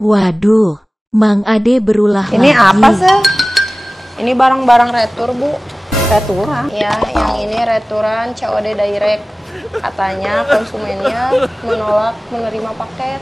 Waduh, Mang Ade berulah Ini lagi. apa sih? Ini barang-barang retur, Bu. Returan? Ya, yang ini returan COD direct. Katanya konsumennya menolak menerima paket.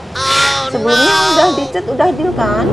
Sebelumnya udah dicet, udah deal kan?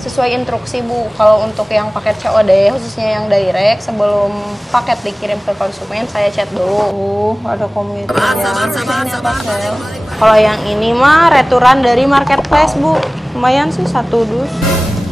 Sesuai instruksi, Bu. Kalau untuk yang paket COD, khususnya yang direct, sebelum paket dikirim ke konsumen, saya chat dulu. Uh, ada komitmennya. Apa, Sel? Kalau yang ini mah returan dari marketplace, Bu. Lumayan sih satu dus.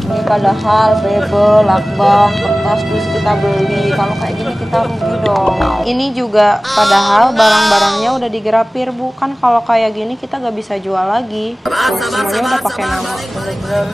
Ini padahal bebel, lakban, kertas dus kita beli. Kalau kayak gini kita rugi dong. Ini juga padahal barang-barangnya udah digrapir, Bu. Kan kalau kayak gini kita gak bisa jual lagi. Tuh, semuanya udah pakai nama. Bener-bener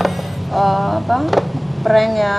eh, apa? Prank ya.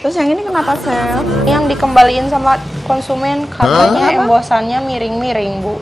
Terus yang ini kenapa sel? Yang dikembaliin sama konsumen katanya embosannya miring-miring, Bu.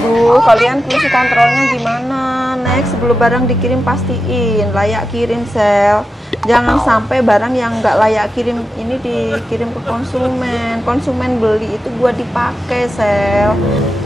Bu, kalian fungsi kontrolnya gimana? Next, sebelum barang dikirim pastiin layak kirim sel. Jangan sampai barang yang nggak layak kirim ini dikirim ke konsumen. Konsumen beli itu buat dipakai sel.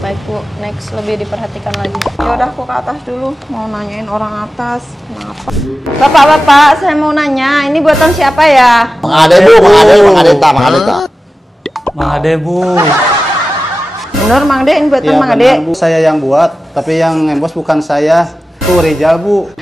Baik bu, next lebih diperhatikan lagi. Ya udah aku ke atas dulu. Mau nanyain orang atas. Kenapa? Bapak-bapak, saya mau nanya. Ini buatan siapa ya? Mang Ade bu, Mang Ade, Mang Ade ta, Mang Ade ta. Mang Ade bu. Bener Mang De, ini buatan Iya Mang Ade. bu. Saya yang buat, tapi yang embos bukan saya. Tuh Rizal bu.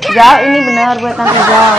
Rizal, ini benar buatan Rizal.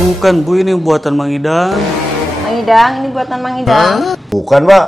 Bukan bu, ini buatan Mang Idang. Mang Idang, ini buatan Mang Idang. Bukan, Mbak.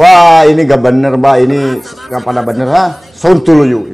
Wah, ini gak bener, Mbak. Ini gak pada bener, ha? Sontul yuk.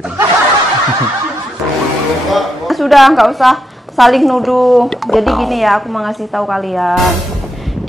Sudah, nggak usah saling nuduh. Jadi gini ya, aku mau ngasih tahu kalian.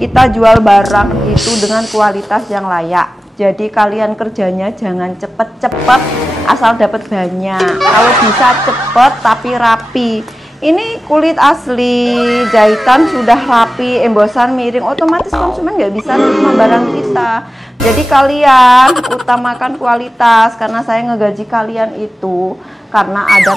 Kita jual barang itu dengan kualitas yang layak. Jadi kalian kerjanya jangan cepet-cepet asal dapat banyak. Kalau bisa cepet tapi rapi. Ini kulit asli, jahitan sudah rapi, embosan miring, otomatis konsumen nggak bisa nerima barang kita. Jadi kalian utamakan kualitas karena saya ngegaji kalian itu karena ada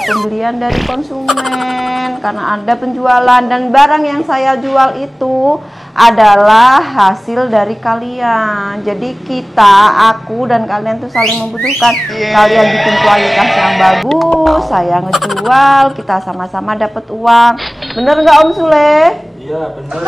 pembelian dari konsumen, karena ada penjualan dan barang yang saya jual itu adalah hasil dari kalian. Jadi kita, aku dan kalian tuh saling membutuhkan. Kalian bikin kualitas yang bagus, saya ngejual, kita sama-sama dapat uang. Bener nggak Om Sule? Iya benar.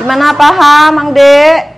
Gimana paham, Mang Dek?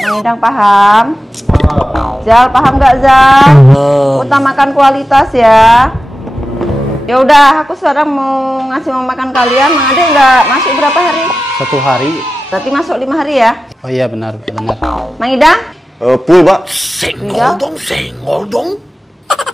Paham bu. Mang Idang paham? Zal paham nggak Zal? Utamakan kualitas ya. Ya udah, aku sekarang mau ngasih mau makan kalian. Mang Ade nggak masuk berapa hari? Satu hari. Berarti masuk lima hari ya. Oh iya benar benar. Mang Idang? Eh, pul, Mbak. Rizal?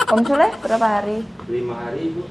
Om Sule berapa hari? Lima hari bu.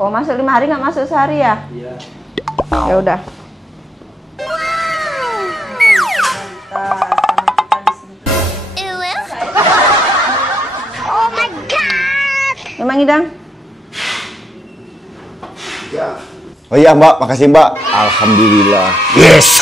Oh masuk lima hari nggak masuk sehari ya? Iya. Ya udah. Ya, Idang? Oh iya, Mbak. Makasih, Mbak. Alhamdulillah. Yes.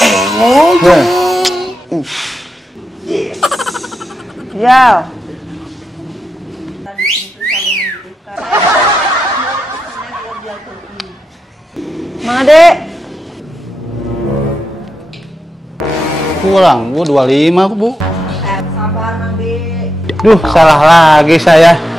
Ya. Mang Ade, Kurang bu, 25 bu. sabar Mang De. Duh, salah lagi saya.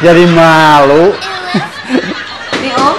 Jadi malu. Nih Om,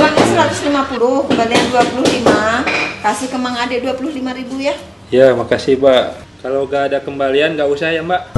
uangnya 150, kembalian 25. Kasih ke Mang Ade 25 ribu ya. Ya, makasih, Mbak. Kalau nggak ada kembalian, nggak usah ya, Mbak.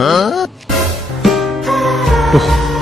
Duh,